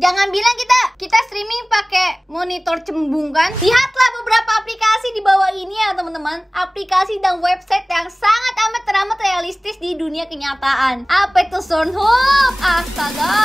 Jangan bilang kita kita streaming pakai monitor cembung kan? Lihatlah beberapa aplikasi di bawah ini ya teman-teman. Aplikasi dan website yang sangat amat teramat realistis di dunia kenyataan. Apa itu Soundhoop? Astaga.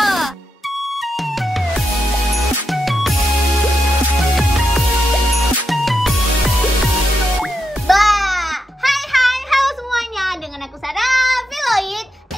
Hai hai, halo semuanya. Dengan aku Sarah.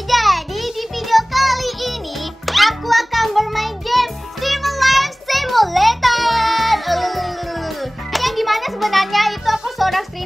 Jadi di video kali ini aku akan bermain game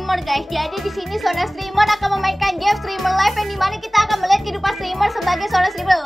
streamer guys. Jadi di sini seorang streamer akan memainkan game streamer live yang di mana kita akan melihat kehidupan streamer sebagai seorang streamer.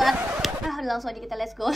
Ah, langsung aja kita let's go.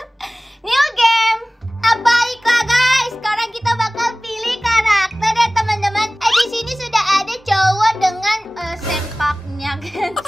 New game. Ah, baiklah guys, sekarang kita bakal pilih karakter ya teman-teman. Eh di sini sudah ada cowok dengan eh, sempaknya kan.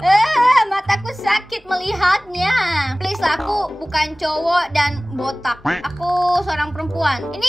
Eh, mataku sakit melihatnya. Please lah, aku bukan cowok dan botak. Aku seorang perempuan. Ini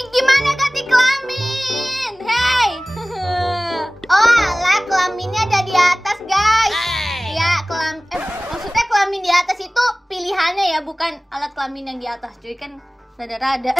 kelamin yang di atas. Cuy kan rada-rada.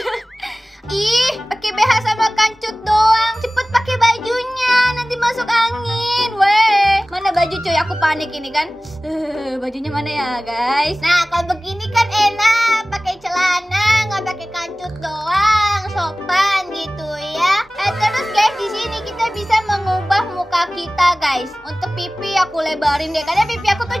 Ih, pakai BH sama kancut doang. Cepet pakai bajunya, nanti masuk angin. Weh, mana baju cuy? Aku panik ini kan. Eh, bajunya mana ya, guys? Nah, kalau begini kan enak, pakai celana, nggak pakai kancut doang, sopan gitu ya. Eh, terus guys, di sini kita bisa mengubah muka kita, guys. Untuk pipi aku lebarin deh, karena pipi aku tuh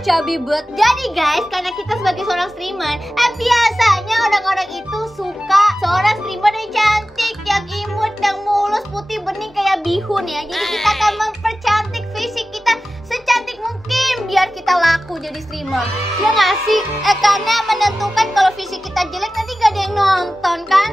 cabi banget. Jadi guys, karena kita sebagai seorang streamer, eh biasanya orang-orang itu suka seorang streamer yang cantik, yang imut, yang mulus, putih bening kayak bihun ya. Jadi kita akan mempercantik fisik kita secantik mungkin biar kita laku jadi streamer. Ya nggak sih? Eh karena menentukan kalau fisik kita jelek nanti gak ada yang nonton kan?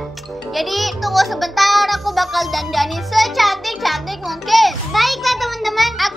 Jadi tunggu sebentar aku bakal dandanin secantik-cantik mungkin. Baiklah teman-teman, aku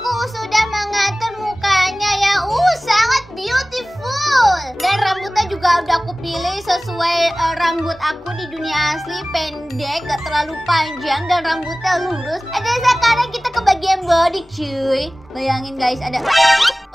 rambut aku di dunia asli pendek, gak terlalu panjang dan rambutnya lurus. Ada sekarang kita ke bagian body cuy. Bayangin guys ada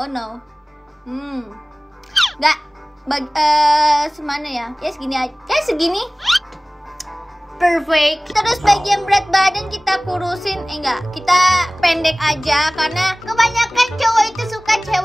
Oh no. Hmm. Gak bag eh semana ya? Ya segini aja. Ya segini. Perfect. Terus bagian berat badan kita kurusin, eh enggak, kita pendek aja karena kebanyakan cowok itu suka cewek.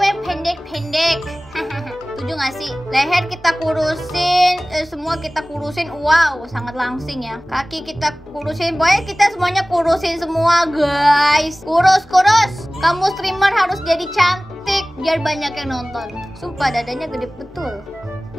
Sih? Leher kita kurusin, eh, semua kita kurusin. Wow, sangat langsing ya. Kaki kita kurusin, pokoknya kita semuanya kurusin semua, guys. Kurus, kurus. Kamu streamer harus jadi cantik biar banyak yang nonton. Sumpah dadanya gede betul.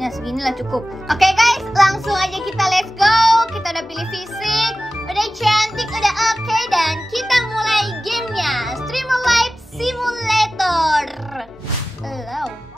Ya seginilah cukup. Oke guys, langsung aja kita let's go. Kita udah pilih fisik, udah cantik, udah oke dan kita mulai gamenya. Streamer Live Simulator. Hello.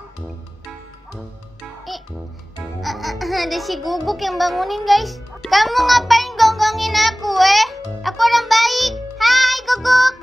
Ada si guguk yang bangunin guys. Kamu ngapain gonggongin aku eh? Aku orang baik. Hai guguk.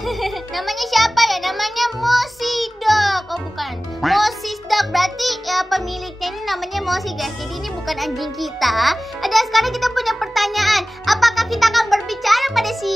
Namanya siapa ya? Namanya Mosidok. Oh bukan. Mosis Dog. Berarti ya pemiliknya ini namanya Mosi guys. Jadi ini bukan anjing kita. Ada sekarang kita punya pertanyaan. Apakah kita akan berbicara pada si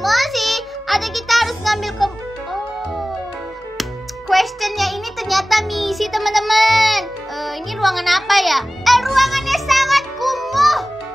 Mosi? Atau kita harus ngambil ke... Oh. Questionnya ini ternyata misi teman-teman. Eh, ini ruangan apa ya?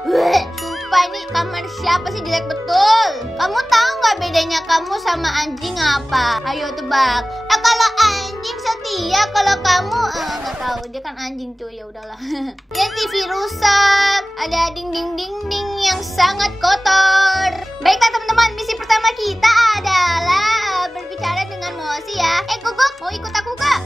Sumpah ini kamar siapa sih jelek betul? Kamu tahu nggak bedanya kamu sama anjing apa? Ayo tebak. Eh kalau anjing setia, kalau kamu eh, nggak tahu dia kan anjing cuy ya udahlah. ya TV rusak, ada ding ding ding ding yang sangat kotor. Baiklah teman-teman, misi pertama kita adalah eh, berbicara dengan Mosi ya. Eh Guguk, mau ikut aku kak?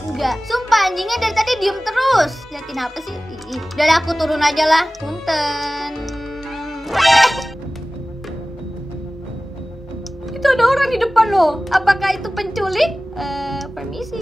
Enggak. Sumpah anjingnya dari tadi diem terus. Liatin apa sih? Ih, udah aku turun aja lah. Punten. Itu ada orang di depan loh. Apakah itu penculik? Eh, permisi.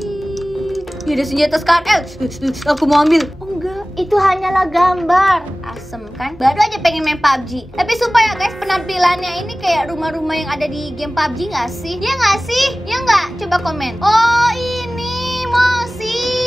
Ya ada senjata sekarang. Eh, aku mau ambil. Oh enggak, itu hanyalah gambar. Asem kan? Baru aja pengen main PUBG. Tapi sumpah ya guys, penampilannya ini kayak rumah-rumah yang ada di game PUBG nggak sih? Ya nggak sih? Ya nggak? Coba komen. Oh ini Mosi.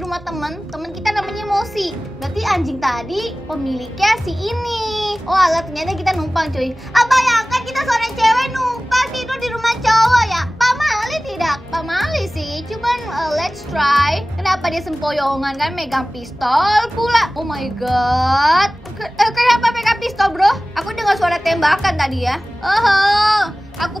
Rumah temen. Temen kita namanya Mosi. Berarti anjing tadi pemiliknya si ini. Oh alah, ternyata kita numpang cuy. Apa ya kan kita seorang cewek numpang tidur di rumah cowok ya? Pamali tidak? pamali sih, cuman uh, let's try. Kenapa dia sempoyongan kan megang pistol pula? Oh my god. K uh, kenapa megang pistol bro? Aku dengar suara tembakan tadi ya. Oh, aku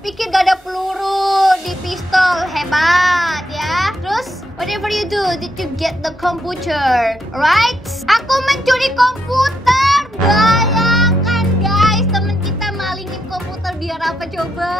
pikir gak ada peluru di pistol. Hebat ya. Terus, whatever you do, did you get the computer? Right? Aku mencuri komputer. Bayangkan guys, temen kita malingin komputer biar apa coba?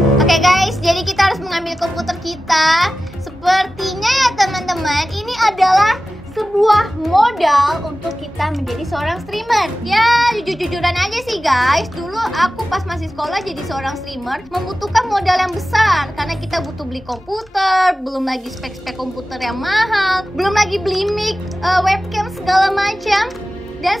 Oke okay guys, jadi kita harus mengambil komputer kita. Sepertinya ya teman-teman, ini adalah sebuah modal untuk kita menjadi seorang streamer. Ya, jujur-jujuran aja sih guys. Dulu aku pas masih sekolah jadi seorang streamer membutuhkan modal yang besar karena kita butuh beli komputer, belum lagi spek-spek komputer yang mahal, belum lagi beli mic, uh, webcam segala macam. Dan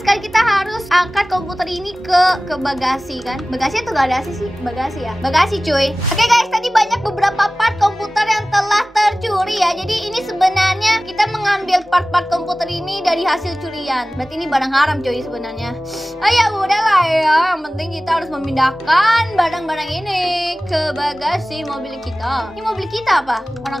sekarang kita harus angkat komputer ini ke ke bagasi kan? Bagasi atau bagasi sih? Bagasi ya. Bagasi cuy. Oke guys, tadi banyak beberapa part komputer yang telah tercuri ya. Jadi ini sebenarnya kita mengambil part-part komputer ini dari hasil curian. Berarti ini barang haram cuy sebenarnya. Ah ya udahlah ya. Yang penting kita harus memindahkan barang-barang ini ke bagasi mobil kita. Ini mobil kita apa? Orang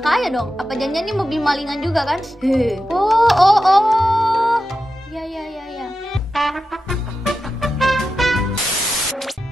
kaya dong. Apa janjian ini mobil malingan juga kan? Oh oh oh. Ya ya ya ya.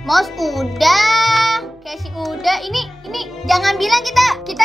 Mos udah, Casey udah. Ini ini jangan bilang kita kita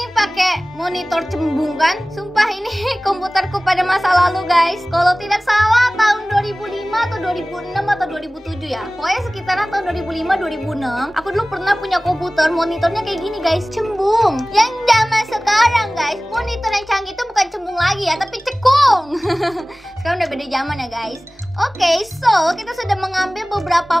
pakai monitor cembung kan? Sumpah ini komputerku pada masa lalu guys. Kalau tidak salah tahun 2005 atau 2006 atau 2007 ya. Pokoknya sekitaran tahun 2005 2006. Aku dulu pernah punya komputer monitornya kayak gini guys, cembung. Yang zaman sekarang guys, monitor yang canggih itu bukan cembung lagi ya, tapi cekung. sekarang udah beda zaman ya guys. Oke, okay, so kita sudah mengambil beberapa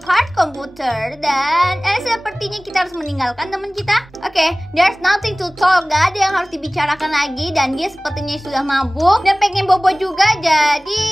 part komputer dan eh, sepertinya kita harus meninggalkan teman kita. Oke, okay, there's nothing to talk, gak ada yang harus dibicarakan lagi dan dia sepertinya sudah mabuk dan pengen bobo juga. Jadi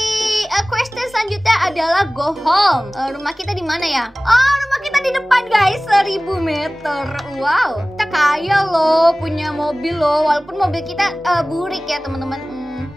uh, question selanjutnya adalah go home. Uh, rumah kita di mana ya? Oh, rumah kita di depan guys, 1000 meter. Wow, kita kaya loh, punya mobil loh. Walaupun mobil kita uh, burik ya teman-teman.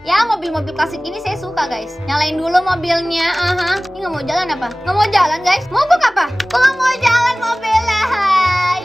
Ya mobil-mobil klasik ini saya suka guys Nyalain dulu mobilnya Aha. Ini nggak mau jalan apa? Nggak mau jalan guys? Mogok apa? Kalau mau jalan mobilnya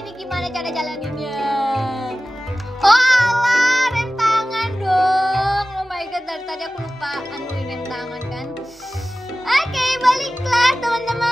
Ini gimana cara jalaninnya? Oh alah rem tangan dong Oh my god dari tadi aku lupa anuin rem tangan kan Oke okay, baliklah teman-teman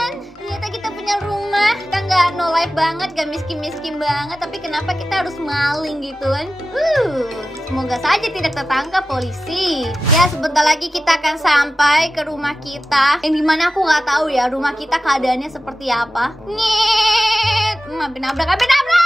nggak no life banget Gak miskin-miskin banget Tapi kenapa kita harus maling gitu kan Uh Semoga saja tidak tertangkap polisi. Ya, sebentar lagi kita akan sampai ke rumah kita. Yang di mana aku nggak tahu ya rumah kita keadaannya seperti apa. Nyet, hmm, hampir nabrak, hampir nabrak.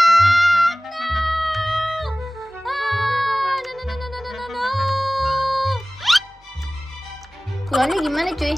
Keluarnya gimana cuy?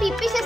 Pipis ya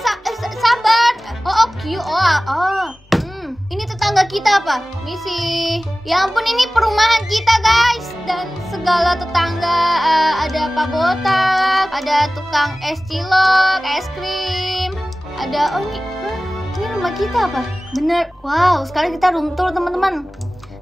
sabar. Oh, oh, Q. Oh, oh. Hmm, ini tetangga kita apa? Misi. Ya ampun, ini perumahan kita, guys. Dan segala tetangga uh, ada Pak Botak, ada tukang es cilok, es krim. Ada oh ini huh, ini rumah kita apa? Bener. Wow, sekarang kita room tour, teman-teman.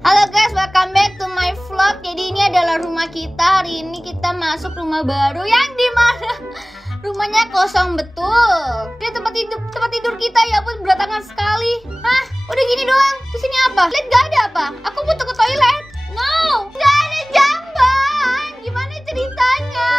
Halo guys, welcome back to my vlog. Jadi ini adalah rumah kita. Hari ini kita masuk rumah baru yang di mana rumahnya kosong betul. Ini tempat tidur tempat tidur kita ya pun berantakan sekali. Hah? Udah gini doang. Terus ini apa? Lihat gak ada apa? Aku butuh ke toilet. No, gak ada jamban. Gimana ceritanya?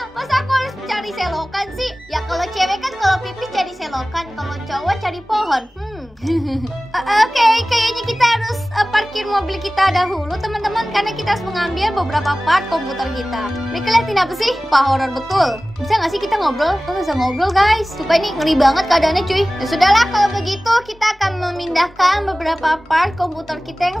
Masa aku harus cari selokan sih? Ya kalau cewek kan kalau pipis cari selokan, kalau cowok cari pohon. Hmm. Oke, okay, kayaknya kita harus parkir mobil kita dahulu teman-teman karena kita harus mengambil beberapa part komputer kita. Mereka liatin apa sih? Pak horor betul. Bisa nggak sih kita ngobrol? Oh, bisa ngobrol guys. Supaya ini ngeri banget keadaannya cuy. Ya sudahlah kalau begitu kita akan memindahkan beberapa part komputer kita yang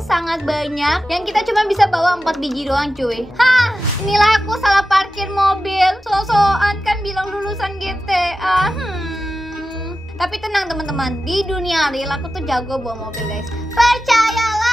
sangat banyak yang kita cuma bisa bawa 4 biji doang cuy. Hah, inilah aku salah parkir mobil. So-soan kan bilang lulusan GTA. Hmm. Tapi tenang teman-teman, di dunia real aku tuh jago bawa mobil guys. Percayalah.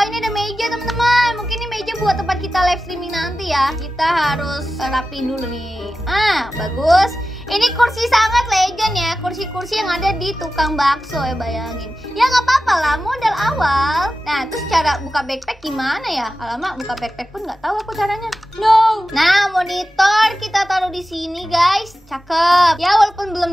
Oh ini ada meja teman-teman. Mungkin ini meja buat tempat kita live streaming nanti ya. Kita harus rapiin dulu nih. Ah bagus. Ini kursi sangat legend ya. Kursi-kursi kursi yang ada di tukang bakso ya bayangin. Ya nggak apa-apa lah modal awal. Nah terus cara buka backpack gimana ya? Alamak buka backpack pun nggak tahu aku caranya. No. Nah monitor kita taruh di sini guys. Cakep. Ya walaupun belum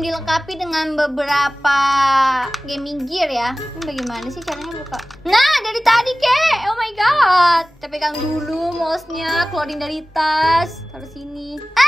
dilengkapi dengan beberapa gaming gear ya. Ini bagaimana sih caranya buka? Nah dari tadi kek. Oh my god. Kita pegang dulu mouse-nya, keluarin dari tas, taruh sini. Ah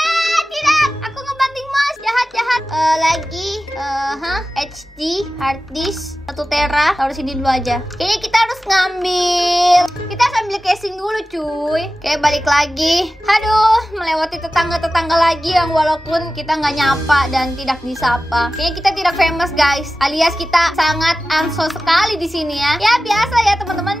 tidak, aku ngebanting mouse. Jahat jahat. Eh, lagi, eh, huh? HD hard disk 1 tera. Taruh sini dulu aja. Kayaknya kita harus ngambil. Kita sambil casing dulu cuy. Oke balik lagi. Aduh, melewati tetangga-tetangga lagi yang walaupun kita nggak nyapa dan tidak disapa. Kayaknya kita tidak famous guys. Alias kita sangat ansos sekali di sini ya. Ya biasa ya teman-teman.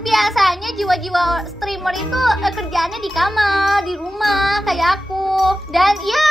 Biasanya jiwa-jiwa streamer itu eh, kerjaannya di kamar, di rumah kayak. Dan ya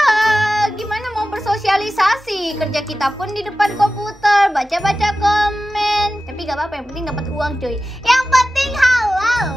gimana mau bersosialisasi? Kerja kita pun di depan komputer, baca-baca komen. Tapi gak apa-apa, yang penting dapat uang cuy. Yang penting halal.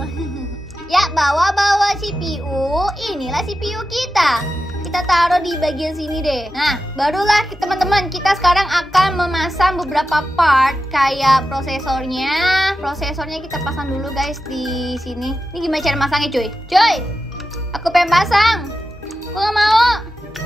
ya, bawa-bawa CPU. Inilah CPU kita kita taruh di bagian sini deh. Nah, barulah teman-teman kita sekarang akan memasang beberapa part kayak prosesornya. Prosesornya kita pasang dulu guys di sini. Ini gimana cara masangnya cuy? Cuy, aku pengen pasang. Aku nggak mau.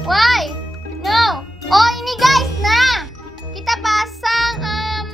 Why? No. Oh ini guys. Nah, kita pasang um,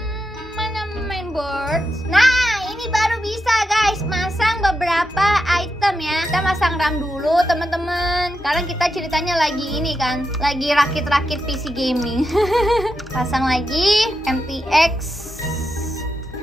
mana mainboard. Nah, ini baru bisa guys masang beberapa item ya. Kita masang RAM dulu teman-teman. Sekarang kita ceritanya lagi ini kan, lagi rakit-rakit PC gaming. pasang lagi MTX.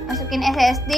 Masukin SSD,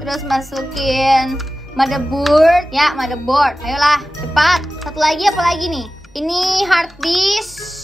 terus masukin motherboard. Ya, motherboard. Ayolah, cepat. Satu lagi apa lagi nih? Ini hard disk.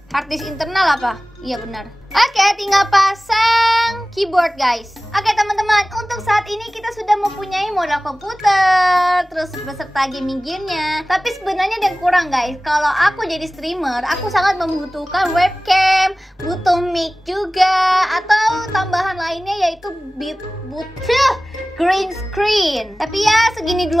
Hard disk internal apa? Iya benar. Oke, tinggal pasang keyboard guys. Oke teman-teman, untuk saat ini kita sudah mempunyai modal komputer, terus beserta gaming gearnya. Tapi sebenarnya ada yang kurang guys. Kalau aku jadi streamer, aku sangat membutuhkan webcam, butuh mic juga, atau tambahan lainnya yaitu bit butuh green screen. Tapi ya segini dulu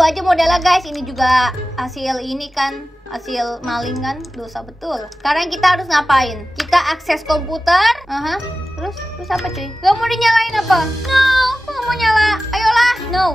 aja modalnya guys. Ini juga hasil ini kan hasil maling kan? Dosa betul. Sekarang kita harus ngapain? Kita akses komputer. Aha. terus terus apa cuy? Gak mau dinyalain apa? No aku gak mau nyala. Ayolah. No.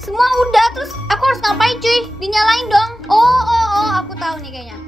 Semua udah terus aku harus ngapain cuy? Dinyalain dong. Oh oh oh. Aku tahu nih kayaknya.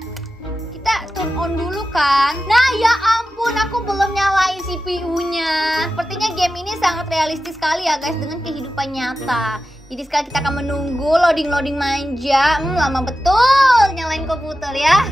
Kita turn on dulu kan? Nah ya ampun. Aku belum nyalain CPU-nya sepertinya game ini sangat realistis sekali ya guys dengan kehidupan nyata jadi sekarang kita akan menunggu loading-loading manja. Hmm, lama betul nyalain komputer ya.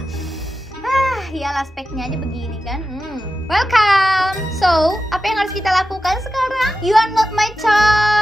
Ah, iyalah speknya aja begini kan. Hmm. Welcome. So, apa yang harus kita lakukan sekarang? You are not my type.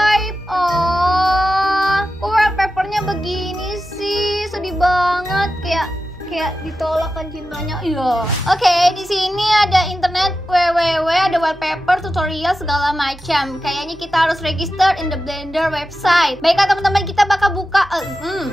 Ditolak kan cintanya. Iya. Oke, okay, di sini ada internet www, ada wallpaper, tutorial segala macam. Kayaknya kita harus register in the Blender website. Baiklah teman-teman, kita bakal buka. Uh, hmm.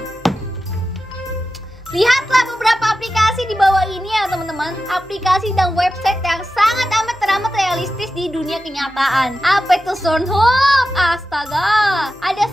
Lihatlah beberapa aplikasi di bawah ini ya teman-teman Aplikasi dan website yang sangat amat teramat realistis di dunia kenyataan Apa itu Soundhub? Astaga Ada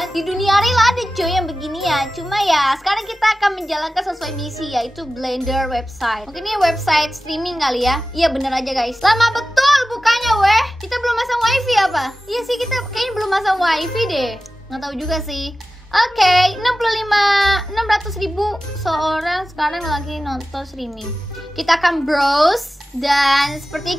Dan di dunia real ada coy yang begini ya Cuma ya sekarang kita akan menjalankan sesuai misi Yaitu Blender website. Mungkin ini website streaming kali ya? Iya bener aja guys. Lama betul bukanya weh. Kita belum masang wifi apa? Iya sih kita kayaknya belum masang wifi deh. Nggak tahu juga sih Oke, okay, 65 600 ribu seorang sekarang lagi nonton streaming. Kita akan browse dan sepertinya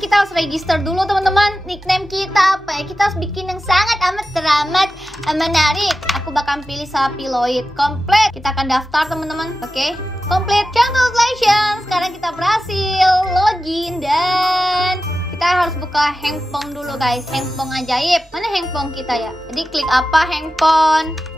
kita harus register dulu teman-teman nickname kita apa ya? Kita harus bikin yang sangat amat teramat uh, menarik. Aku bakal pilih Sapiloid komplit. Kita akan daftar teman-teman. Oke, okay? komplit. Congratulations. Sekarang kita berhasil login dan kita harus buka handphone dulu guys. Handphone ajaib. Mana handphone kita ya? Jadi klik apa handphone?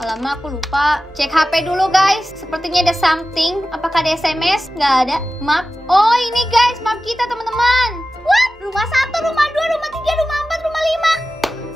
Lama aku lupa. Cek HP dulu guys. Sepertinya ada something. Apakah ada SMS? Nggak ada. Map. Oh ini guys map kita teman-teman. What? Rumah satu, rumah dua, rumah tiga, rumah empat, rumah lima.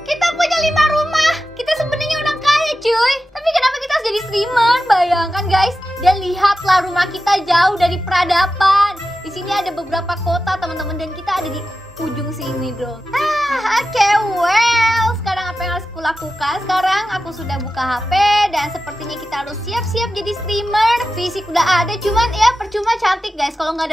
Kita punya lima rumah. Kita sebenarnya orang kaya cuy. Tapi kenapa kita harus jadi streamer? Bayangkan guys. Dan lihatlah rumah kita jauh dari peradaban. Sini ada beberapa kota teman-teman dan kita ada di ujung sini dong. Ah, oke, okay, well, sekarang apa yang harus aku lakukan? Sekarang aku sudah buka HP dan sepertinya kita harus siap-siap jadi streamer. Fisik udah ada, cuman ya percuma cantik guys kalau nggak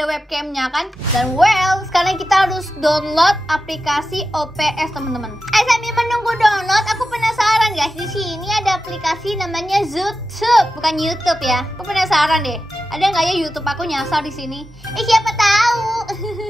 ada webcamnya kan. Dan well, sekarang kita harus download aplikasi OPS teman-teman. Eh sambil menunggu download, aku penasaran guys. Di sini ada aplikasi namanya YouTube, bukan YouTube ya. Aku penasaran deh. Ada nggak ya YouTube aku nyasar di sini? Eh siapa tahu.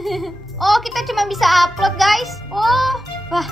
oh kita cuma bisa upload guys. Oh wah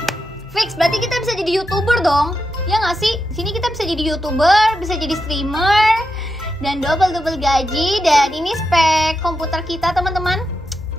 fix berarti kita bisa jadi youtuber dong. Ya nggak sih? Sini kita bisa jadi youtuber, bisa jadi streamer dan double double gaji dan ini spek komputer kita teman-teman.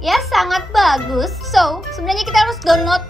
Ya sangat bagus. So sebenarnya kita harus download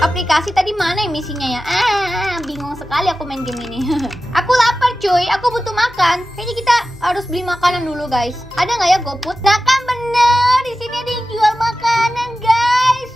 aplikasi tadi mana ya misinya ya? Ah, bingung sekali aku main game ini. aku lapar cuy, aku butuh makan. Kayaknya kita harus beli makanan dulu guys. Ada nggak ya GoFood? Nah kan bener, di sini ada yang jual makanan guys.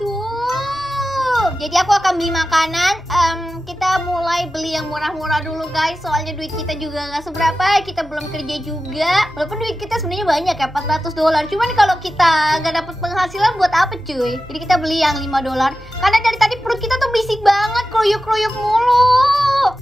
Jadi aku akan beli makanan. Um, kita mulai beli yang murah-murah dulu guys. Soalnya duit kita juga nggak seberapa. Kita belum kerja juga. Walaupun duit kita sebenarnya banyak ya, 400 dolar. Cuman kalau kita nggak dapat penghasilan buat apa cuy? Jadi kita beli yang 5 dolar. Karena dari tadi perut kita tuh berisik banget, kroyok-kroyok mulu.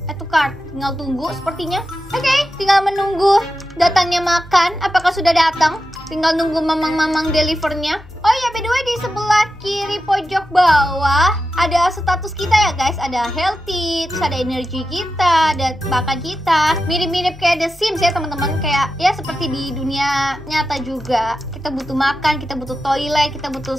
Eh tukar, tinggal tunggu sepertinya. Oke, okay, tinggal menunggu datangnya makan. Apakah sudah datang? Tinggal nunggu mamang-mamang delivernya. Oh iya, by the way di sebelah kiri pojok bawah ada status kita ya guys. Ada healthy, terus ada energi kita, ada bakat kita. Mirip-mirip kayak The Sims ya teman-teman. Kayak ya seperti di dunia nyata juga. Kita butuh makan, kita butuh toilet, kita butuh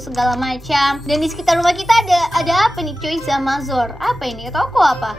segala macam. Dan di sekitar rumah kita ada ada apa nih cuy? Zamazor. Apa ini? Toko apa?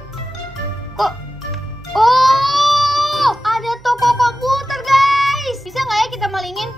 Kok? Oh, ada toko komputer guys. Bisa nggak ya kita malingin?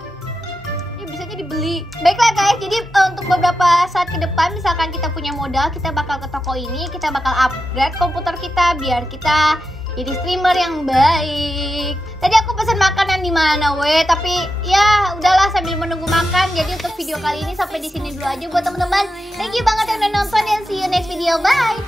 bisanya dibeli. Baiklah guys, jadi uh, untuk beberapa saat ke depan misalkan kita punya modal, kita bakal ke toko ini, kita bakal upgrade komputer kita biar kita jadi streamer yang baik. Tadi aku pesan makanan di mana, we? Tapi ya udahlah sambil menunggu makan. Jadi untuk video kali ini sampai di sini dulu aja buat teman-teman. Thank you banget yang udah nonton dan see you next video. Bye.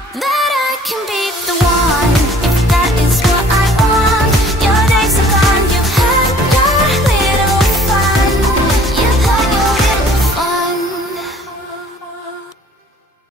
That's what